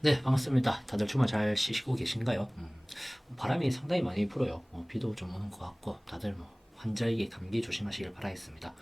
네, 반갑습니다. 다들 주말 잘 쉬시고 계신가요? 음, 바람이 상당히 많이 불어요. 어, 비도 좀 오는 것 같고, 다들 뭐 환절기 감기 조심하시길 바라겠습니다.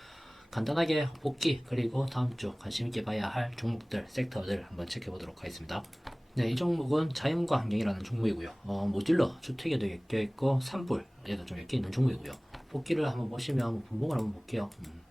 간단하게 복귀 그리고 다음 주 관심 있게 봐야 할 종목들, 섹터들 한번 체크해보도록 하겠습니다. 네, 이 종목은 자연과 환경이라는 종목이고요. 어, 모듈러, 주택에도 엮여 있고, 산불, 얘도 좀 엮여 있는 종목이고요. 복귀를 한번 보시면 분봉을 한번 볼게요. 음.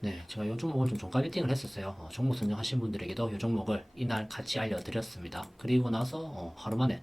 네, 제가 이 종목을 좀 종가 미팅을 했었어요. 어, 종목 선정하신 분들에게도 이 종목을 이날 같이 알려드렸습니다. 그리고 나서 어, 하루 만에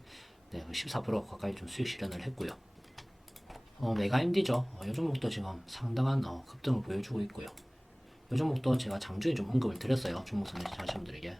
네, 14% 가까이 좀 수익 실현을 했고요. 어, 메가 MD죠. 어, 이 종목도 지금 상당한 어, 급등을 보여주고 있고요. 이 종목도 제가 장중에 좀 언급을 드렸어요. 종목 선정하신 분들에게.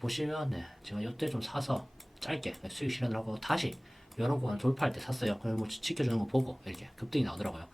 보시면 네, 제가 이때 좀 사서 짧게 수익 실현을 하고 다시 이런 구간 돌파할 때 샀어요. 그걸 뭐 지켜주는 거 보고 이렇게 급등이 나오더라고요.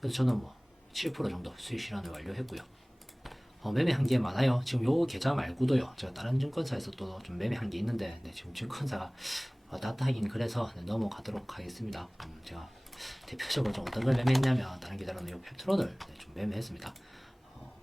그래서 저는 뭐 7% 정도 수익 실현을 완료했고요. 어, 매매 한 게 많아요. 지금 요 계좌 말고도요. 제가 다른 증권사에서 또 좀 매매 한 게 있는데 네, 지금 증권사가 왔다 갔다 하긴 그래서 네, 넘어가도록 하겠습니다. 음, 제가 대표적으로 좀 어떤 걸 매매했냐면 다른 계좌로는 요 펩트론을 네, 좀 매매했습니다. 어,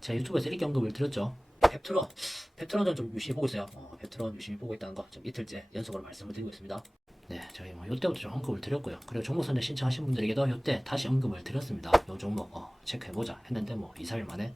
제가 유튜브에서 이렇게 언급을 드렸죠. 펩트론, 펩트론은 좀 유심히 보고 있어요. 어, 펩트론 유심히 보고 있다는 거 좀 이틀째 연속으로 말씀을 드리고 있습니다. 네, 저희 뭐 요때부터 좀 언급을 드렸고요. 그리고 종목 선정 신청하신 분들에게도 요때 다시 언급을 드렸습니다. 요 종목 어, 체크해보자 했는데 뭐 2, 3일 만에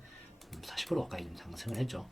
음, 40% 가까이 좀 상승을 했죠.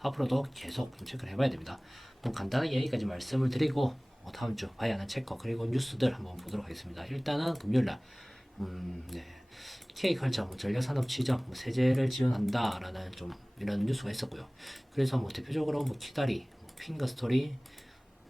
앞으로도 계속 좀 체크를 해봐야 됩니다. 뭐 간단하게 여기까지 말씀을 드리고 어, 다음 주 봐야 하는 체커 그리고 뉴스들 한번 보도록 하겠습니다. 일단은 금요일날 음, 네. K컬처 뭐 전략산업 지정 뭐 세제를 지원한다라는 좀 이런 뉴스가 있었고요. 그래서 뭐 대표적으로 뭐 키다리, 뭐 핑거스토리,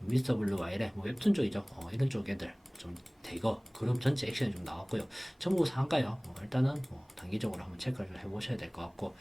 미스터 블루 와일의 뭐 웹툰 쪽이죠. 어, 이런 쪽 애들 좀 대거 그룹 전체 액션이 좀 나왔고요. 전부 상가요. 어, 일단은 뭐 단기적으로 한번 체크를 좀 해보셔야 될 것 같고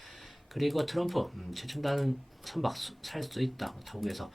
그리고 트럼프 음, 최첨단 선박 살 수 있다 뭐 타국에서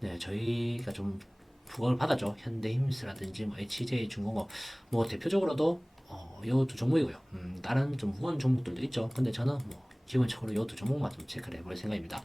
네 저희가 좀 부각을 받았죠. 현대힘스라든지 뭐 HJ 중공업 뭐 대표적으로도 어, 요두 종목이고요. 음, 다른 좀 무거운 종목들도 있죠. 근데 저는 뭐 기본적으로 요두 종목만 좀 체크를 해볼 생각입니다.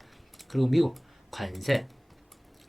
그리고 미국 관세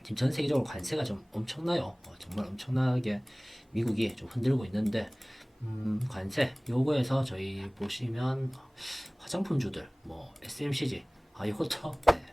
지금 전 세계적으로 관세가 좀 엄청나요. 어, 정말 엄청나게 미국이 좀 흔들고 있는데 음, 관세 요거에서 저희 보시면 화장품주들 뭐 SMCG 아 이것도 네,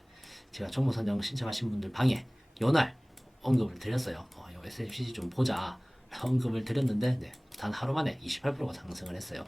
제가 정보 선정 신청하신 분들 방에 요날 언급을 드렸어요. 어, 요 SMCG 좀 보자 언급을 드렸는데 네, 단 하루 만에 28%가 상승을 했어요.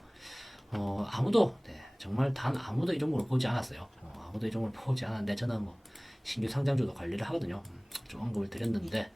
어, 아무도 네, 정말 단 아무도 이 종목을 보지 않았어요. 어, 아무도 이 종목을 보지 않았는데 저는 뭐 신규 상장주도 관리를 하거든요. 음, 좀 언급을 드렸는데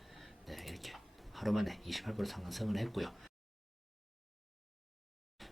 네, 이렇게 하루 만에 28% 상승을 했고요.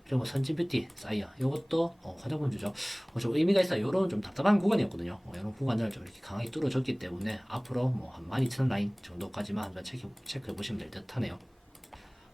그리고 선진 뷰티 사이어 이것도 어, 화장품주죠. 어, 좀 의미가 있어요. 이런 좀 답답한 구간이었거든요. 어, 이런 구간을 좀 이렇게 강하게 뚫어줬기 때문에 앞으로 뭐한 12,000 라인 정도까지만 한번 체크, 체크해 보시면 될 듯 하네요.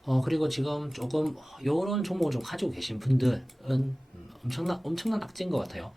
어 그리고 지금 조금 이런 종목을 좀 가지고 계신 분들은 음, 엄청난 엄청난 악재인 것 같아요.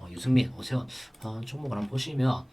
어, 유승민, 오세훈 어, 종목을 한번 보시면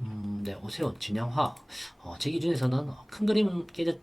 음, 네, 오세훈, 진양화 어, 제 기준에서는 어, 큰 그림은 깨졌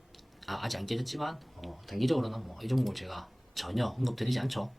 아, 아직 안 깨졌지만 어, 단기적으로는 뭐 이 종목을 제가 전혀 언급드리지 않죠.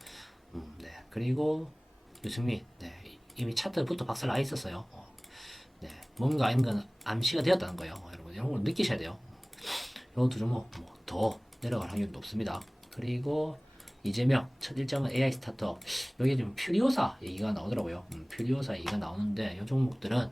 음, 네, 그리고 유승민 네, 이미 차트부터 박살 나 있었어요. 어, 네, 뭔가 이건 암시가 되었다는 거예요. 어, 여러분 이런 걸 느끼셔야 돼요. 요두 종목 뭐 더 내려갈 확률이 높습니다. 그리고 이재명 첫 일정은 AI 스타트업 여기 지금 퓨리오사 얘기가 나오더라고요. 음, 퓨리오사 얘기가 나오는데 이 종목들은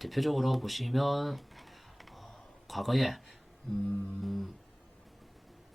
대표적으로 보시면 어, 과거에 음,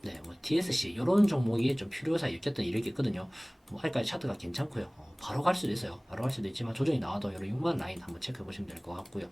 네, 뭐 DSC 이런 종목이 좀 퓨리오사에 엮였던 이력이 있거든요. 뭐 할까지 차트가 괜찮고요. 어, 바로 갈 수도 있어요. 바로 갈 수도 있지만 조정이 나와도 여러 6만 라인 한번 체크해 보시면 될 것 같고요.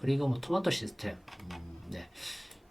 그리고 뭐 토마토 시스템, 음, 네.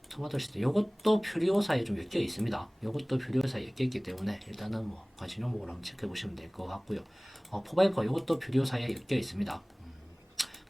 토마토 시스템 이것도 퓨리오사에 좀 엮여 있습니다. 이것도 퓨리오사에 엮여 있기 때문에 일단은 뭐 관심 종목으로 한번 체크해 보시면 될 것 같고요. 어, 포바이퍼 이것도 퓨리오사에 엮여 있습니다.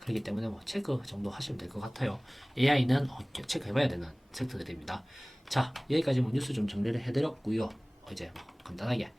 음, 그렇기 때문에 뭐 체크 정도 하시면 될 것 같아요. AI는 어, 체크해봐야 되는 섹터들입니다. 자 여기까지 뭐 뉴스 좀 정리를 해드렸고요. 어, 이제 뭐 간단하게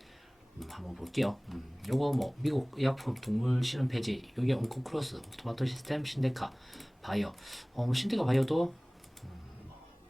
음, 한번 볼게요. 음, 요거 뭐 미국 의약품 동물 실험 폐지, 요게 온코크로스, 토마토 시스템, 신데카, 바이오. 어, 뭐 신데카 바이오도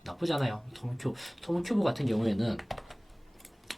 나쁘지 않아요. 토문큐, 토문큐브 같은 경우에는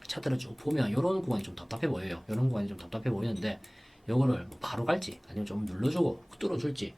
차트를 쭉 보면 이런 구간이 좀 답답해 보여요. 이런 구간이 좀 답답해 보이는데 요거를 뭐 바로 갈지 아니면 좀 눌러주고 뚫어줄지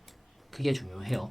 그게 중요해요.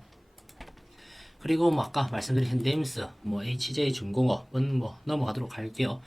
그리고 뭐 아까 말씀드린 현대임스, 뭐 HJ 중공업은 뭐 넘어가도록 할게요.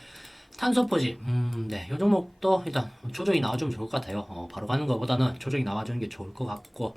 탄소포지, 음, 네, 요 종목도 일단 조정이 나와주면 좋을 것 같아요. 어, 바로 가는 것보다는 조정이 나와주는 게 좋을 것 같고,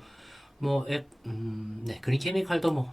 뭐, 에, 음, 네, 그린 케미칼도 뭐,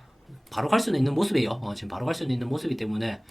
바로 갈 수는 있는 모습이에요. 어, 지금 바로 갈 수는 있는 모습이기 때문에,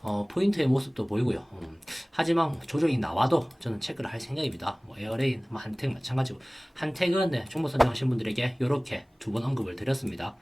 어, 포인트의 모습도 보이고요. 음, 하지만 조정이 나와도 저는 체크를 할 생각입니다. 뭐, 에어레인, 뭐, 한택 마찬가지고, 한택은 네, 종목 선정하신 분들에게 이렇게 두 번 언급을 드렸습니다.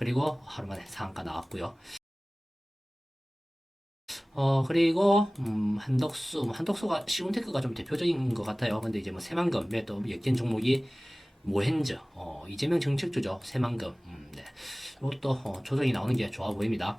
그리고 하루 만에 상한가 나왔고요. 어 그리고 음, 한덕수 뭐 한덕수가 시운테크가 좀 대표적인 것 같아요. 근데 이제 뭐 새만금 또 엮인 종목이 모헨즈 어, 이재명 정책주죠. 새만금 음, 네. 이것도 어, 조정이 나오는 게 좋아 보입니다.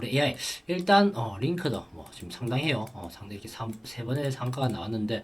그래 AI 일단 어, 링크도 뭐 지금 상당해요. 어, 상당히 이렇게 삼, 세 번의 상가가 나왔는데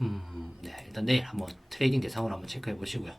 음, 네 일단 내일 한번 트레이딩 대상으로 한번 체크해 보시고요.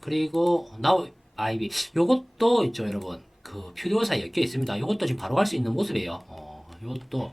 그리고 나우 아이비 요것도 있죠 여러분 그 퓨리오사에 엮여 있습니다. 요것도 지금 바로 갈 수 있는 모습이에요. 어, 요것도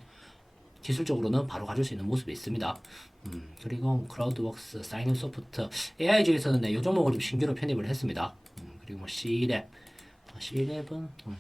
기술적으로는 바로 가질 수 있는 모습이 있습니다. 음, 그리고 크라우드웍스, 사이언소프트, AI 중에서는 네, 요 종목을 좀 신규로 편입을 했습니다. 음, 그리고 뭐 C랩, 어, C랩은 음,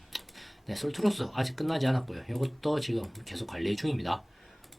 네, 솔트로스 아직 끝나지 않았고요. 요것도 지금 계속 관리 중입니다.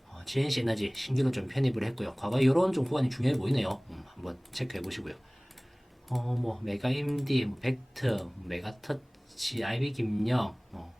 어, GNC 에너지 신규로 좀 편입을 했고요. 과거에 이런 좀 구간이 중요해 보이네요. 음, 한번 체크해 보시고요. 어, 뭐 메가 MD, 뭐 벡트, 메가터치, 아이비 김영, 어,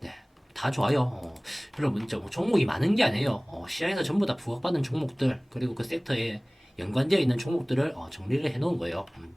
네, 다 좋아요. 어, 여러분, 저 뭐 종목이 많은 게 아니에요. 어, 시장에서 전부 다 부각받는 종목들 그리고 그 섹터에 연관되어 있는 종목들을 어, 정리를 해놓은 거예요. 음,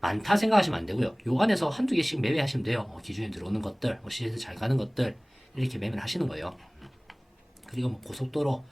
많다 생각하시면 안 되고요. 요 안에서 한두 개씩 매매하시면 돼요. 어, 기준에 들어오는 것들, 뭐 시세에서 잘 가는 것들 이렇게 매매를 하시는 거예요. 그리고 뭐 고속도로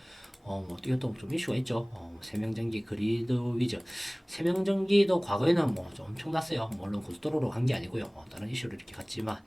어, 뭐, 이것도 좀 이슈가 있죠. 어, 뭐 세명전기 그리드 위즈. 세명전기도 과거에는 뭐, 좀 엄청 났어요. 뭐 물론 고속도로로 간 게 아니고요. 어, 다른 이슈로 이렇게 갔지만,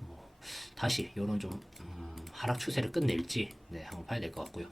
뭐, 다시, 요런 좀, 음, 하락 추세를 끝낼지, 네, 한번 봐야 될 것 같고요.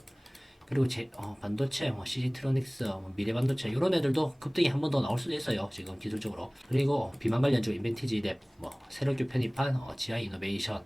그리고 제, 어, 반도체, 뭐, CG트로닉스, 뭐, 미래반도체, 요런 애들도 급등이 한 번 더 나올 수도 있어요. 지금 기술적으로. 그리고 비만 관련주 인벤티지 랩, 뭐, 새롭게 편입한, 어, GI 이노베이션,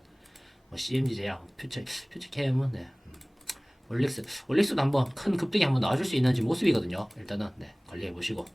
뭐, CMG 제약, 퓨처, 퓨처캠은, 네, 올릭스 올릭스도 한번 큰 급등이 한번 나와줄 수 있는 지금 모습이거든요 일단은 네 관리해 보시고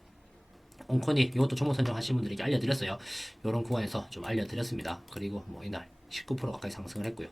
온코니 이것도 종목 선정하신 분들에게 알려드렸어요 이런 구간에서 좀 알려드렸습니다 그리고 뭐 이날 19% 가까이 상승을 했고요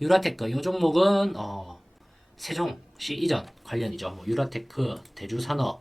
유라테크 이 종목은 어 세종시 이전 관련이죠 뭐 유라테크 대주산업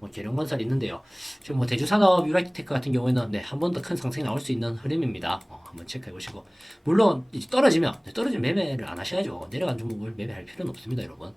뭐 계룡건설 있는데요 지금 뭐 대주산업 유라테크 같은 경우에는 네 한 번 더 큰 상승이 나올 수 있는 흐름입니다 어, 한번 체크해 보시고 물론 이제 떨어지면 네, 떨어지면 매매를 안 하셔야죠. 내려간 종목을 매매할 필요는 없습니다, 여러분.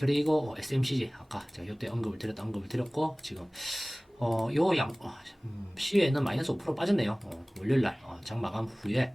그리고 SMCG 아까 제가 이때 언급을 드렸다 언급을 드렸고 지금 어 요양 어, 음, 시외에는 마이너스 5% 빠졌네요. 어, 월요일 날 어, 장 마감 후에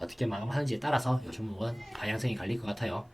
어떻게 마감하는지에 따라서 요 종목은 방향성이 갈릴 것 같아요.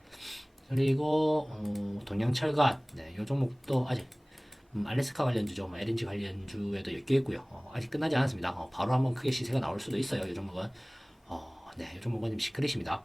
그리고 어, 동양철간 네, 요 종목도 아직 음, 알래스카 관련주죠. 뭐 LNG 관련주에도 엮여 있고요. 어, 아직 끝나지 않았습니다. 어, 바로 한번 크게 시세가 나올 수도 있어요. 이 종목은. 어, 네, 이 종목은 좀 시크릿입니다.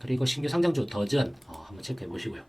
그리고 신규 상장주 더전 어, 한번 체크해 보시고요.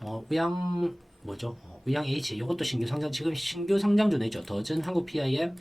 어, 우양 뭐죠? 어, 우양 H 이것도 신규 상장 지금 신규 상장주는 있죠. 더전 한국 PIM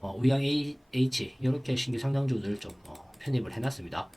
어, 우양 H 이렇게 신규 상장주들 좀 어, 편입을 해놨습니다.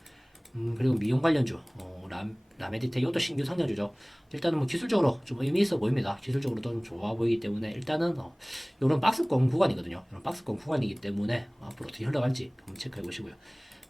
음, 그리고 미용 관련주 어, 람 라메디텍 이것도 신규 상장주죠. 일단은 뭐 기술적으로 좀 의미 있어 보입니다. 기술적으로도 좀 좋아 보이기 때문에 일단은 어, 이런 박스권 구간이거든요. 이런 박스권 구간이기 때문에 앞으로 어떻게 흘러갈지 한번 체크해 보시고요.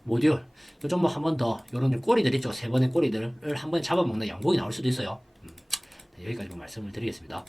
모듈 요즘 뭐 한 번 더 이런 꼬리들 있죠. 세 번의 꼬리들을 한 번에 잡아먹는 양봉이 나올 수도 있어요. 음, 네, 여기까지 뭐 말씀을 드리겠습니다.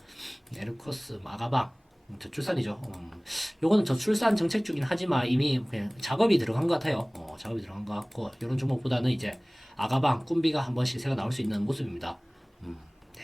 에르코스 마가방 음, 저출산이죠. 음, 요거는 저출산 정책 중긴 하지만 이미 그냥 작업이 들어간 것 같아요. 어, 작업이 들어간 것 같고 이런 종목보다는 이제 아가방, 꿈비가 한 번씩 새가 나올 수 있는 모습입니다. 음, 네.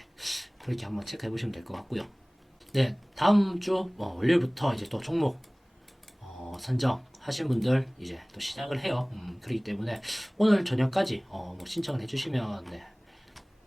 그렇게 한번 체크해 보시면 될 것 같고요. 네, 다음 주 어, 월요일부터 이제 또 종목 어, 선정 하신 분들 이제 또 시작을 해요. 음, 그렇기 때문에 오늘 저녁까지 어, 뭐 신청을 해주시면 네,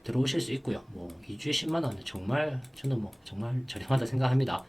들어오실 수 있고요. 뭐 2주에 10만 원 정말 저는 뭐 정말 저렴하다 생각합니다.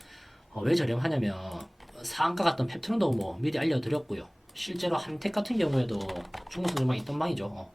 어, 왜 저렴하냐면 상한가 같던 펩트론도 뭐 미리 알려드렸고요. 실제로 한택 같은 경우에도 중국 선정방 있던 방이죠. 어,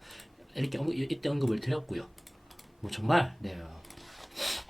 이렇게 언급, 이때 언급을 드렸고요. 뭐 정말 네.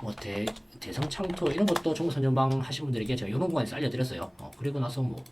뭐 대, 대성 창토 이런 것도 중국 선정방 하신 분들에게 제가 이런 구간에서 알려드렸어요. 어, 그리고 나서 뭐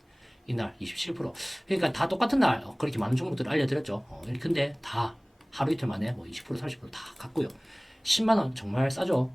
이날 27% 그러니까 다 똑같은 날 어, 그렇게 많은 종목들을 알려드렸죠. 어, 근데 다 하루 이틀 만에 뭐 20% 30%다 갔고요. 10만 원 정말 싸죠.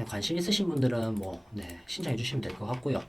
네, 관심 있으신 분들은 뭐 네, 신청해 주시면 될 것 같고요.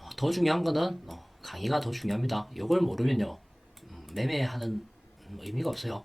어, 더 중요한 거는 어, 강의가 더 중요합니다. 이걸 모르면요 음, 매매하는 뭐 의미가 없어요.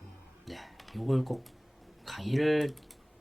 음, 네, 요걸 꼭 강의를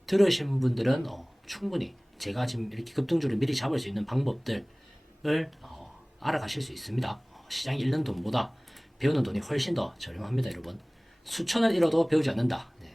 들으신 분들은 어, 충분히 제가 지금 이렇게 급등주를 미리 잡을 수 있는 방법들을 어, 알아가실 수 있습니다. 어, 시장이 잃는 돈보다 배우는 돈이 훨씬 더 저렴합니다, 여러분. 수천 원 잃어도 배우지 않는다. 네.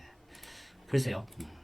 글쎄요. 음,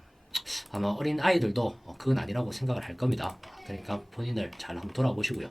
아마 어린 아이들도 어, 그건 아니라고 생각을 할 겁니다. 그러니까 본인을 잘 한번 돌아보시고요.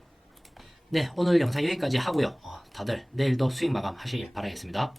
네, 오늘 영상 여기까지 하고요. 어, 다들 내일도 수익 마감 하시길 바라겠습니다.